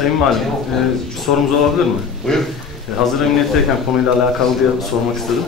Sayın Valim, e, bir sorumuz olabilir mi? Buyur. E, hazır emniyetteyken konuyla alakalı diye sormak istedim.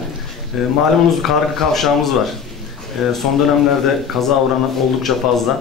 E, malumunuz kargı kavşağımız var. E, son dönemlerde kaza oranı oldukça fazla.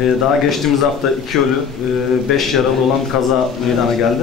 E, daha geçtiğimiz hafta iki ölü, e, beş yaralı olan kaza meydana geldi.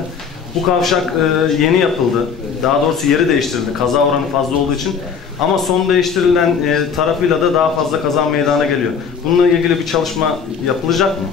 Bu kavşak e, yeni yapıldı. Daha doğrusu yeri değiştirildi. Kaza oranı fazla olduğu için. Ama son değiştirilen e, tarafıyla da daha fazla kaza meydana geliyor. Bununla ilgili bir çalışma yapılacak mı?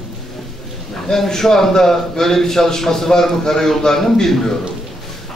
Yani şu anda böyle bir çalışması var mı karayollarının bilmiyorum.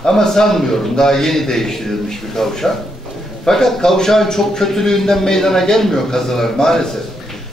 Ama sanmıyorum. Daha yeni değiştirilmiş bir kavşak. Fakat kavşağın çok kötülüğünden meydana gelmiyor kazalar maalesef.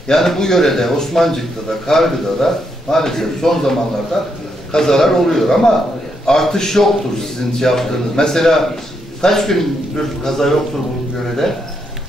Yani bu yörede, Osmancık'ta da, Kargı'da da maalesef son zamanlarda kazalar oluyor ama artış yoktur sizin şey yaptığınız. Mesela kaç gündür kaza yoktur bu yörede?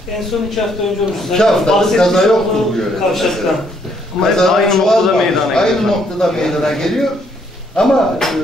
En son iki hafta önce olmuş. İki haftadır kaza yoktur bu yörede Kavşaktan. mesela. Ama Kazalar aynı noktada meydana geliyor. Noktada meydana geliyor. Ama e,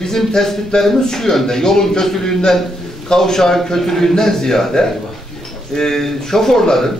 bizim tespitlerimiz şu yönde. Yolun kötülüğünden, kavşağın kötülüğünden ziyade e, şoförlerin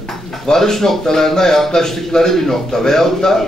varış noktalarına yaklaştıkları bir nokta veyahut da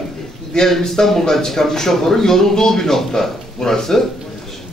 diyelim İstanbul'dan çıkan bir şoförün yorulduğu bir nokta burası.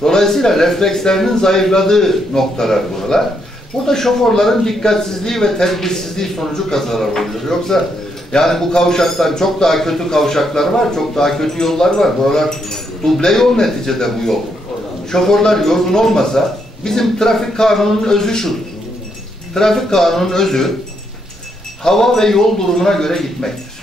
Dolayısıyla reflekslerinin zayıfladığı noktalar buralar. Burada şoförlerin dikkatsizliği ve tedbirsizliği sonucu kazalar oluyor. Yoksa yani bu kavşaktan çok daha kötü kavşaklar var, çok daha kötü yollar var. Buralar duble yol neticede bu yol. Şoförler yorgun olmasa bizim trafik kanununun özü şudur. Trafik kanunun özü hava ve yol durumuna göre gitmektir.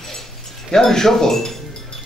Yani şoför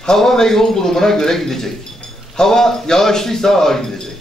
hava ve yol durumuna göre gidecek. Hava yağışlıysa ağır gidecek.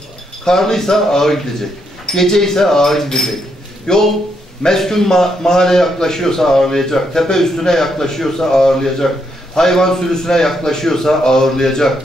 Karlıysa ağır gidecek. Gece ise ağır gidecek. Yol meskun ma- mahalle yaklaşıyorsa ağırlayacak. Tepe üstüne yaklaşıyorsa ağırlayacak. Hayvan sürüsüne yaklaşıyorsa ağırlayacak.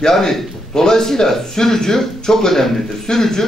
Yani dolayısıyla sürücü çok önemlidir. Sürücü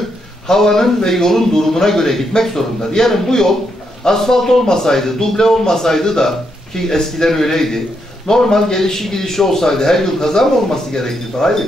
havanın ve yolun durumuna göre gitmek zorunda. Diyelim bu yol asfalt olmasaydı, duble olmasaydı da ki eskiden öyleydi. Normal gelişi gidişi olsaydı her gün kaza mı olması gerekirdi? Hayır.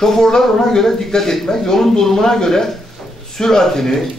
Şoförler ona göre dikkat etmek, yolun durumuna göre süratini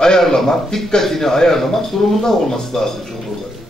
ayarlamak, dikkatini ayarlamak durumunda olması lazım şoförlerin.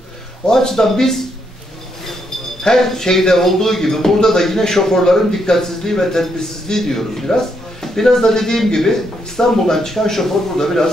O açıdan biz her şeyde olduğu gibi burada da yine şoförlerin dikkatsizliği ve tedbirsizliği diyoruz biraz. Biraz da dediğim gibi İstanbul'dan çıkan şoför burada biraz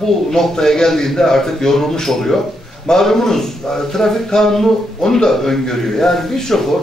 bu noktaya geldiğinde artık yorulmuş oluyor. Malumunuz e, trafik kanunu onu da öngörüyor. Yani bir şoför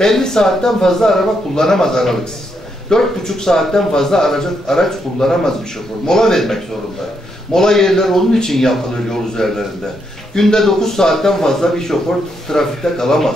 belli saatten fazla araba kullanamaz aralıksız. Dört buçuk saatten fazla aracı, araç kullanamaz bir şoför. Mola vermek zorunda. Mola yerleri onun için yapılır yol üzerlerinde. Günde 9 saatten fazla bir şoför trafikte kalamaz.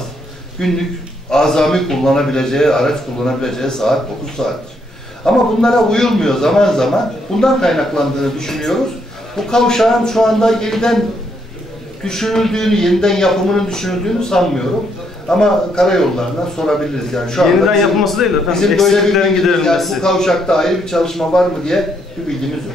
Günlük azami kullanabileceği, araç kullanabileceği saat 9 saattir. Ama bunlara uyulmuyor zaman zaman. Bundan kaynaklandığını düşünüyoruz. Bu kavşağın şu anda yeniden düşünüldüğünü, yeniden yapımının düşünüldüğünü sanmıyorum. Ama karayollarından sorabiliriz yani. Şu anda Yeniden bizim- yapılması değil de efendim, Bizim böyle bir eksikliklerin bilgimiz, yani bu kavşakta ayrı bir çalışma var mı diye bir bilgimiz yok.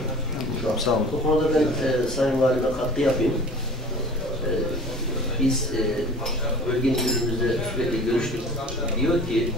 Şu. Sağ olun. Bu konuda ben e, Sayın Valime katkı yapayım. E, biz e, bölge müdürümüzle sürekli görüştük. Diyor ki,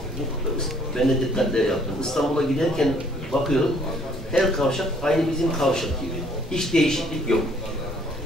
ben de dikkatle yaptım. İstanbul'a giderken bakıyorum, her kavşak aynı bizim kavşak gibi. Hiç değişiklik yok.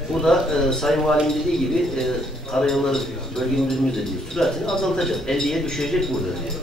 Burada e, Sayın Valim dediği gibi e, karayolları bölge müdürümüz de diyor, süratini azaltacak, 50'ye düşecek burada diyor.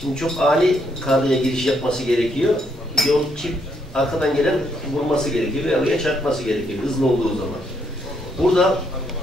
Şimdi çok ani karlıya giriş yapması gerekiyor. Yol çift arkadan gelen vurması gerekiyor ve oraya çarpması gerekiyor hızlı olduğu zaman. Burada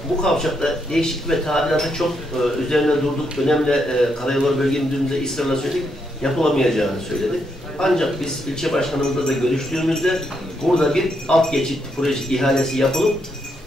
bu kavşakta değişik ve tadilatı çok e, üzerine durduk. Önemli e, Karayolları Bölge Müdürümüze ısrarla söyledik. Yapılamayacağını söyledik. Ancak biz ilçe başkanımızla da görüştüğümüzde burada bir alt geçit proje ihalesi yapılıp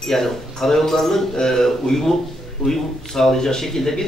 yani karayollarının e, uyumu uyum sağlayacak şekilde bir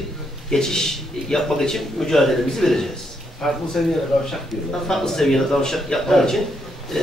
geçiş yapmak için mücadelemizi vereceğiz. Farklı seviyede kavşak diyorlar. Farklı seviyede kavşak yapmak Evet. için e,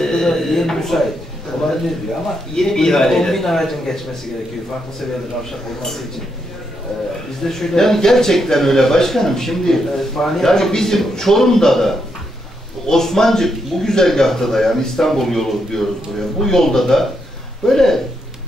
yeni müsait. Olabilir diyor ama Yeni bir ihaleyle. 10 bin aracın geçmesi gerekiyor farklı seviyede kavşak olması için. Ee, bizde şöyle Yani gerçekten öyle başkanım. Şimdi Evet, maliyet yani bizim. Çorum'da da Osmancık bu güzergahta da yani İstanbul yolu diyoruz buraya. Bu yolda da böyle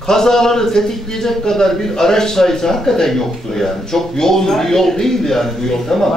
kazaları tetikleyecek kadar bir araç sayısı hakikaten yoktur yani. Çok yoğun bir yol değil yani bu yol tamam.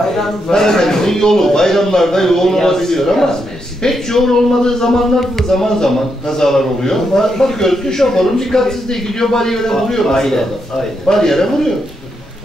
Karadeniz'in yolu bayramlarda yoğun olabiliyor ama pek yoğun olmadığı zamanlarda da zaman zaman kazalar oluyor. Ba- Bakıyoruz ki şoförün dikkatsizliği gidiyor bariyere vuruyor mesela. Bariyere vuruyor.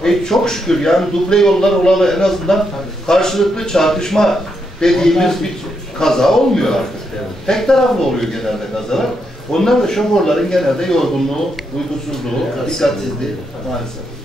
E çok şükür yani duble yollar olalı en azından karşılıklı çarpışma dediğimiz bir kaza olmuyor artık. Tek taraflı oluyor genelde kazalar. Onlar da şoförlerin genelde yorgunluğu, uykusuzluğu, Dikkatsizliği. maalesef.